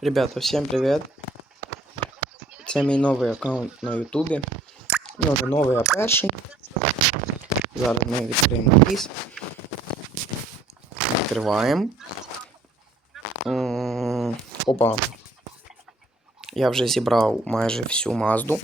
Ребята, всем привет! Це мій новий аккаунт на Ютубі. Ну, не новий, а перший. Зараз ми відкриємо кейс. Відкриваємо. Опа. Я вже зібрав майже всю Мазду.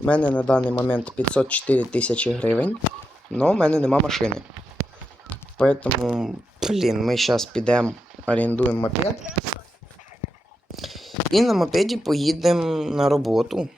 У мене на даний момент 504 тисячі гривень, але в мене нема машини. Поэтому, блін, ми зараз підемо орендуємо мопед. І на мопеді поїдемо на роботу.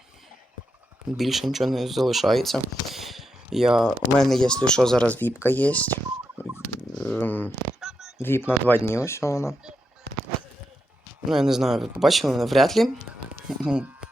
Більше нічого не залишається. Я... У мене, якщо що, зараз віпка є. Ем, Віп на два дні, ось вона. Ну, я не знаю, ви побачили, навряд ли.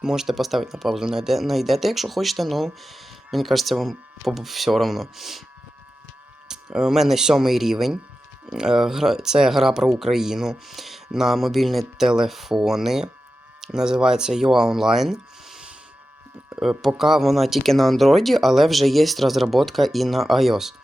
Можете поставити на паузу, найде- найдете, якщо хочете, ну мені кажеться, вам все одно. У мене сьомий рівень. Е, Це гра про Україну на мобільні телефони. Називається UA Online. Е, Поки вона тільки на Android, але вже є розробка і на iOS.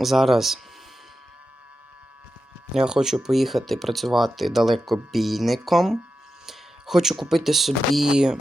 Зараз я хочу поїхати працювати далекобійником. Хочу купити собі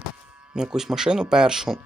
якусь машину першу.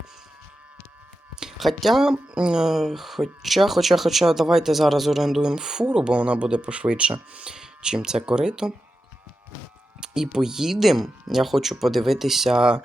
Хоча, е, хоча, хоча, хоча, давайте зараз орендуємо фуру, бо вона буде пошвидше, чим це корито. І поїдемо. Я хочу подивитися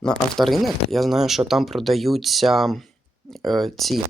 на авторинок. Я знаю, що там продаються е, ці.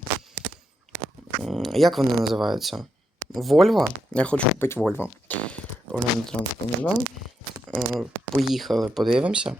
Як вони називаються? Вольво. Я хочу купити Вольво. Е, Поїхали, подивимося.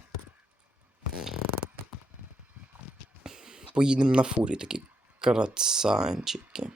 Поїдемо на фурі такі красанчики.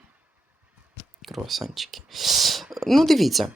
Круасанчики. Ну, дивіться.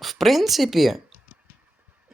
В принципі,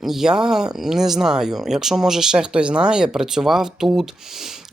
я не знаю. Якщо, може, ще хтось знає, працював тут,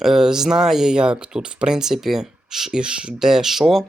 е, знає, як тут, в принципі, і де що,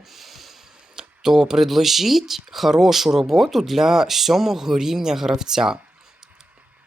то предложіть хорошу роботу для сьомого рівня гравця.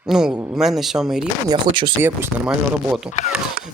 Ну, в мене сьомий рівень, я хочу собі якусь нормальну роботу.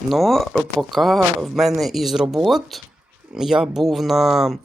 Но поки в мене із робот я був на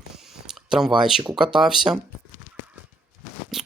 трамвайчику катався.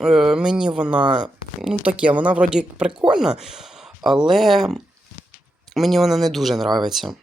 Е, мені вона, ну таке, вона вроді прикольна, але мені вона не дуже нравиться.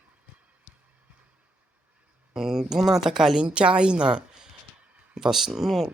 Вона така лінтяйна. Вас, ну.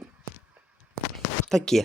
Таке.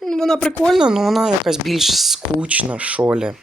Вона прикольна, але вона якась більш скучна, що лі.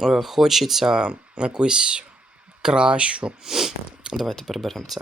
Е, Хочеться якусь кращу. Давайте переберемо це.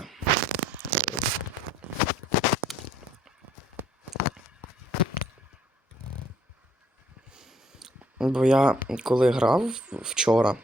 Бо я коли грав вчора,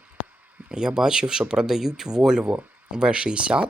я бачив, що продають Volvo V60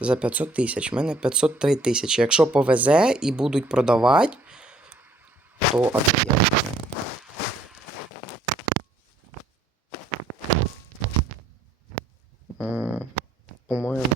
за 500 тисяч. У мене 503 тисячі. Якщо повезе і будуть продавати, то офігенно. По-моєму,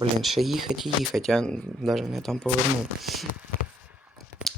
блін, ще їхати і їхати, я навіть не там повернув.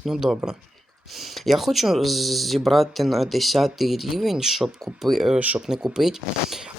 Ну добре. Я хочу зібрати на 10 рівень, щоб, купи... е, щоб не купити,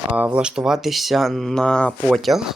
а влаштуватися на потяг.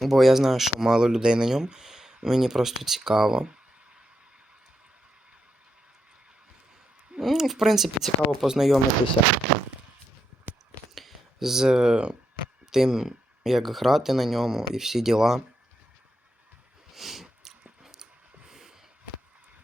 Бо я знаю, що мало людей на ньому. Мені просто цікаво. Ну, в принципі, цікаво познайомитися з тим, як грати на ньому і всі діла.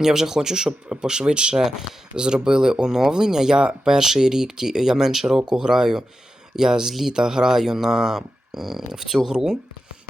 Я вже хочу, щоб пошвидше зробили оновлення. Я перший рік, я менше року граю. Я з літа граю на, в цю гру.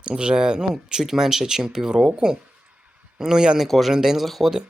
Вже ну, чуть менше, ніж півроку. Ну, я не кожен день заходив.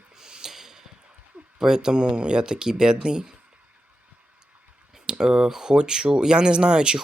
Поэтому я такий бідний. Е, хочу. Я не знаю, чи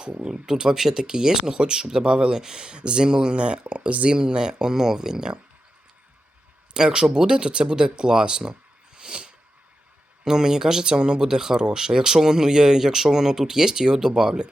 тут взагалі таке є, але хочу, щоб додали зимне, зимне оновлення. А якщо буде, то це буде класно. Ну, мені кажеться, воно буде хороше. Якщо воно, є, якщо воно тут є, його додавлять.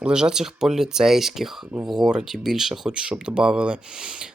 Лежать цих поліцейських в городі більше хочу, щоб додали.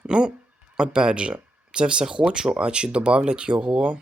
Ну, опять же, це все хочу, а чи додавлять його.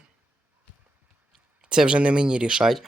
Це вже не мені рішать.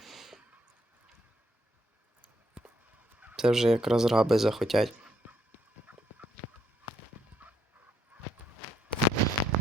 Це вже як розраби захотять.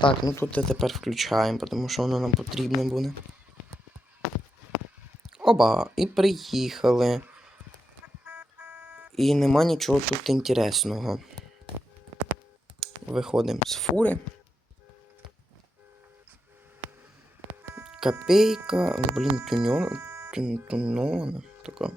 Так, ну тут тепер включаємо, тому що воно нам потрібно буде. Оба, і приїхали. І нема нічого тут інтересного. Виходимо з фури. Копейка. Блін, тюньон. Тюн. Така.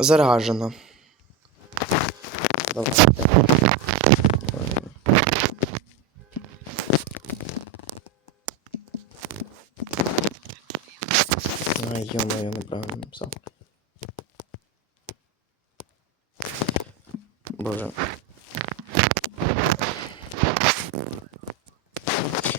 Заражена. Давайте. Ё-моё, неправильно написав. Боже.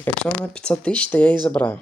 Якщо вона 500 тисяч, то я її забираю.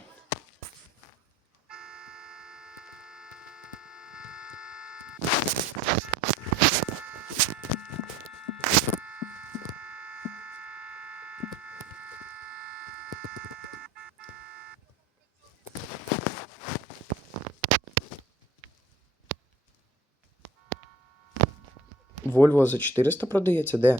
Volvo за 400 продається? Де?